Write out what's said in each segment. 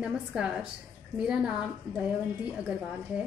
नमस्कार, मेरा नाम दयावंती अग्रवाल है।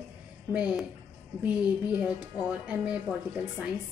मैं बी ए बी एड और एम ए पॉलिटिकल साइंस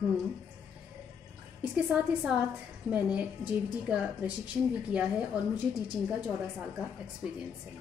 हूँ। इसके साथ ही साथ मैंने जे का प्रशिक्षण भी किया है और मुझे टीचिंग का चौदह साल का एक्सपीरियंस है।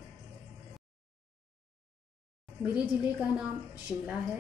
मेरे ज़िले का नाम शिमला है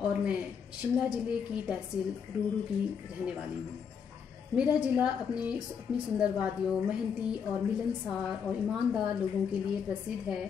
और मैं शिमला ज़िले की तहसील रूरू की रहने वाली हूँ। मेरा ज़िला अपने अपनी सुंदर वादियों, मेहनती और मिलनसार और ईमानदार लोगों के लिए प्रसिद्ध है।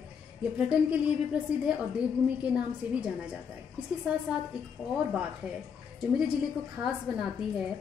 यह पर्यटन के लिए भी प्रसिद्ध है और देवभूमि के नाम से भी जाना जाता है। इसके साथ साथ एक और बात है, जो मेरे ज़िले को खास बनाती है,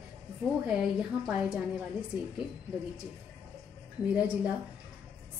वो है यहाँ पाए जाने वाले सेब के बगीचे। मेरा ज़िला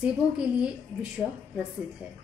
सेबों के लिए विश्व प्रसिद्ध है।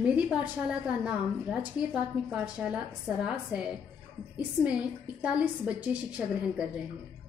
मेरी पाठशाला का नाम राजकीय प्राथमिक पाठशाला सरास है। इसमें इकतालीस बच्चे शिक्षा ग्रहण कर रहे हैं।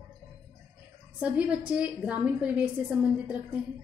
सभी बच्चे ग्रामीण परिवेश से संबंधित रखते हैं।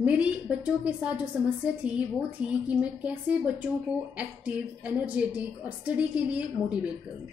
मेरी बच्चों के साथ जो समस्या थी, वो थी कि मैं कैसे बच्चों को एक्टिव एनर्जेटिक और स्टडी के लिए मोटिवेट करूँ।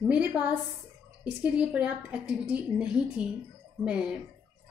मेरे पास इसके लिए पर्याप्त एक्टिविटी नहीं थी। मैं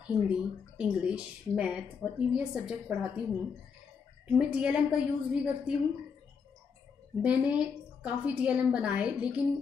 हिंदी इंग्लिश मैथ और ई सब्जेक्ट पढ़ाती हूँ। मैं टी का यूज़ भी करती हूँ। मैंने काफ़ी टीएलएम बनाए, लेकिन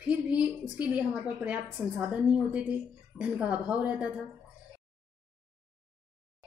फिर भी उसके लिए हमारे पास पर्याप्त संसाधन नहीं होते थे, धन का अभाव रहता था।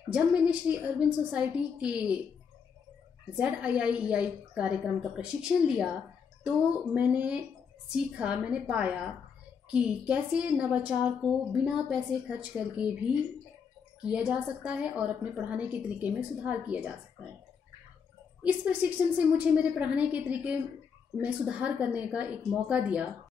जब मैंने श्री अरविंद सोसाइटी के Z I I E I कार्यक्रम का प्रशिक्षण लिया तो मैंने सीखा, मैंने पाया कि कैसे नवाचार को बिना पैसे खर्च करके भी किया जा सकता है और अपने पढ़ाने के तरीके में सुधार किया जा सकता है। इस प्रशिक्षण से मुझे मेरे पढ़ाने के तरीके में सुधार करने का एक मौका दिया।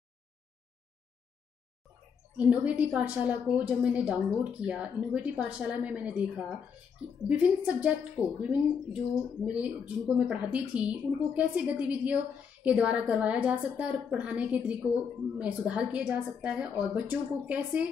इनोवेटिव पाठशाला को जब मैंने डाउनलोड किया इनोवेटिव पाठशाला में मैंने देखा कि विभिन्न सब्जेक्ट को, विभिन्न जो मेरे, जिनको मैं पढ़ाती थी, उनको कैसे गतिविधियों के द्वारा करवाया जा सकता है और पढ़ाने के तरीकों में सुधार किया जा सकता है और बच्चों को कैसे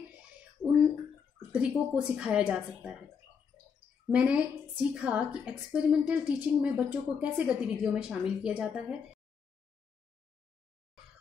उन तरीकों को सिखाया जा सकता है। मैंने सीखा कि एक्सपेरिमेंटल टीचिंग में बच्चों को कैसे गतिविधियों में शामिल किया जाता है।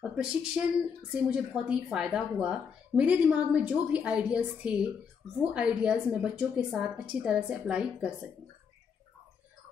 और प्रशिक्षण से मुझे बहुत ही फ़ायदा हुआ। मेरे दिमाग में जो भी आइडियाज़ थे, वो आइडियाज़ मैं बच्चों के साथ अच्छी तरह से अप्लाई कर सकी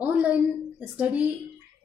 ऑनलाइन स्टडी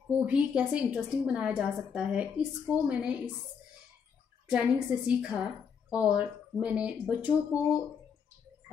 को भी कैसे इंटरेस्टिंग बनाया जा सकता है, इसको मैंने इस ट्रेनिंग से सीखा और मैंने बच्चों को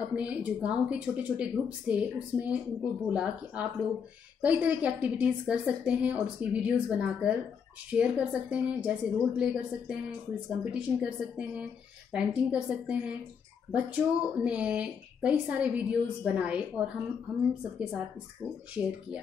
अपने जो गाँव के छोटे छोटे ग्रुप्स थे, उसमें उनको बोला कि आप लोग कई तरह की एक्टिविटीज़ कर सकते हैं और उसकी वीडियोस बनाकर शेयर कर सकते हैं, जैसे रोल प्ले कर सकते हैं क्विज कंपटीशन कर सकते हैं पेंटिंग कर सकते हैं। बच्चों ने कई सारे वीडियोस बनाए और हम हम सबके साथ इसको शेयर किया।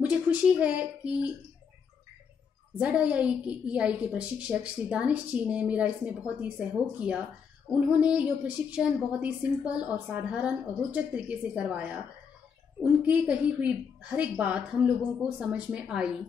मुझे खुशी है कि जेड आई आई के ई आई के प्रशिक्षक श्री दानिश जी ने मेरा इसमें बहुत ही सहयोग किया। उन्होंने यह प्रशिक्षण बहुत ही सिंपल और साधारण और रोचक तरीके से करवाया। उनकी कही हुई हर एक बात हम लोगों को समझ में आई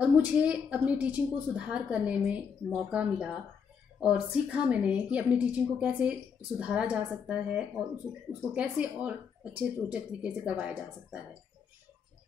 और मुझे अपनी टीचिंग को सुधार करने में मौका मिला और सीखा मैंने कि अपनी टीचिंग को कैसे सुधारा जा सकता है और उस, उसको कैसे और अच्छे रोचक तरीके से करवाया जा सकता है।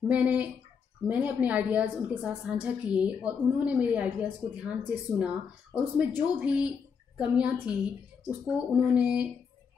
मैंने मैंने अपने आइडियाज़ उनके साथ साझा किए और उन्होंने मेरे आइडियाज़ को ध्यान से सुना और उसमें जो भी कमियाँ थी, उसको उन्होंने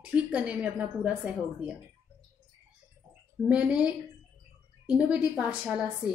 ठीक करने में अपना पूरा सहयोग दिया। मैंने इनोवेटिव पाठशाला से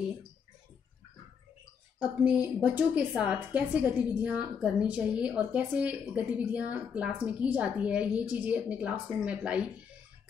अपने बच्चों के साथ कैसे गतिविधियाँ करनी चाहिए और कैसे गतिविधियाँ क्लास में की जाती है, ये चीज़ें अपने क्लासरूम में अप्लाई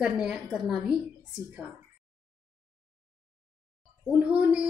करने, करना भी सीखा। उन्होंने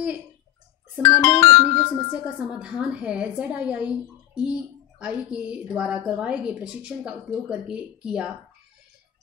मैंने अपनी जो समस्या का समाधान है जेड आई आई ई आई के द्वारा करवाए गए प्रशिक्षण का उपयोग करके किया,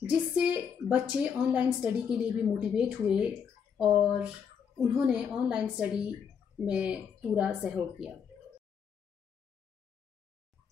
जिससे बच्चे ऑनलाइन स्टडी के लिए भी मोटिवेट हुए और उन्होंने ऑनलाइन स्टडी में पूरा सहयोग किया।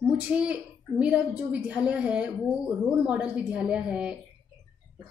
मुझे मेरा जो विद्यालय है, वो रोल मॉडल विद्यालय है,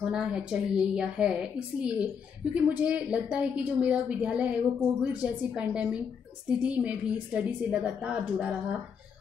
होना है, चाहिए या है, इसलिए क्योंकि मुझे लगता है कि जो मेरा विद्यालय है, वो कोविड जैसी पैंडेमिक स्थिति में भी स्टडी से लगातार जुड़ा रहा।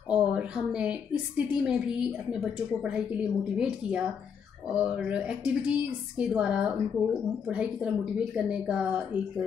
और हमने इस स्थिति में भी अपने बच्चों को पढ़ाई के लिए मोटिवेट किया और एक्टिविटीज़ के द्वारा उनको पढ़ाई की तरफ़ मोटिवेट करने का एक,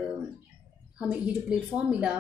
हमें ये जो प्लेटफॉर्म मिला,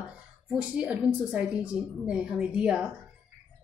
वो श्री अरविंद सोसाइटी जी ने हमें दिया।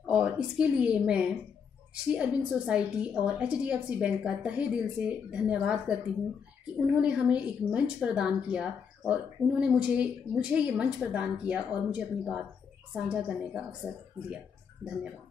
और इसके लिए मैं श्री अरविंद सोसाइटी और H D F C bank का तहे दिल से धन्यवाद करती हूँ कि उन्होंने हमें एक मंच प्रदान किया और उन्होंने मुझे मुझे ये मंच प्रदान किया और मुझे अपनी बात साझा करने का अवसर दिया। धन्यवाद